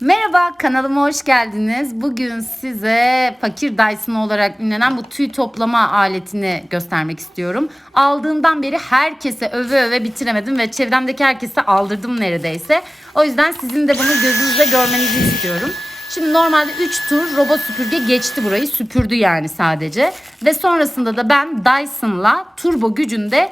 Merhaba kanalıma hoş geldiniz. Bugün size fakir Dyson olarak ünlenen bu tüy toplama aletini göstermek istiyorum. Aldığımdan beri herkese öve öve bitiremedim ve çevremdeki herkese aldırdım neredeyse. O yüzden sizin de bunu gözünüzde görmenizi istiyorum. Şimdi normalde 3 tur robot süpürge geçti burayı süpürdü yani sadece. Ve sonrasında da ben Dyson'la turbo gücünde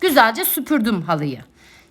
güzelce süpürdüm halıyı.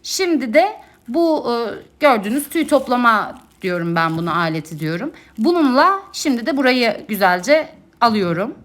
Şimdi de bu e, gördüğünüz tüy toplama diyorum ben bunu aleti diyorum. Bununla şimdi de burayı güzelce alıyorum.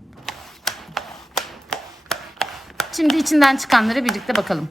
Şimdi içinden çıkanlara birlikte bakalım.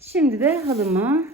Şimdi de halımı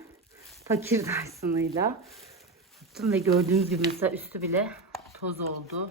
fakir Dyson'ıyla yaptım ve gördüğünüz gibi mesela üstü bile toz oldu.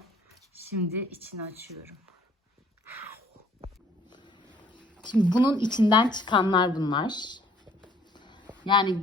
Şimdi içini açıyorum. Şimdi bunun içinden çıkanlar bunlar. Yani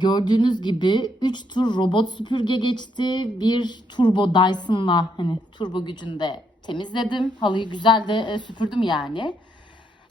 gördüğünüz gibi 3 tur robot süpürge geçti. Bir turbo Dyson'la hani turbo gücünde temizledim. Halıyı güzel de e, süpürdüm yani.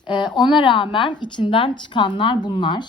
E, ona rağmen içinden çıkanlar bunlar.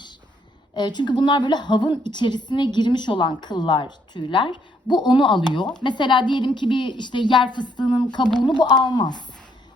E, çünkü bunlar böyle havın içerisine girmiş olan kıllar, tüyler. Bu onu alıyor. Mesela diyelim ki bir işte yer fıstığının kabuğunu bu almaz.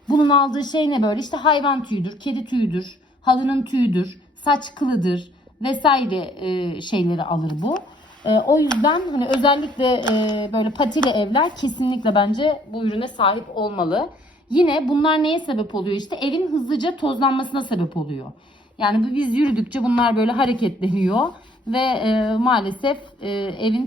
Bunun aldığı şey ne böyle? İşte hayvan tüyüdür, kedi tüyüdür, halının tüyüdür, saç kılıdır vesaire e, şeyleri alır bu. E, o yüzden hani özellikle e, böyle patili evler kesinlikle bence bu ürüne sahip olmalı. Yine bunlar neye sebep oluyor? İşte evin hızlıca tozlanmasına sebep oluyor. Yani bu biz yürüdükçe bunlar böyle hareketleniyor ve e, maalesef e, evin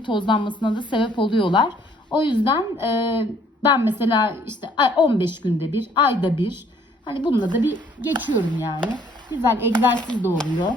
tozlanmasına da sebep oluyorlar. O yüzden e, ben mesela işte ay- 15 günde bir, ayda bir hani bununla da bir geçiyorum yani. Güzel egzersiz de oluyor.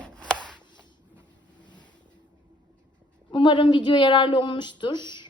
Umarım video yararlı olmuştur.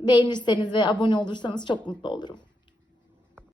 Beğenirseniz ve abone olursanız çok mutlu olurum.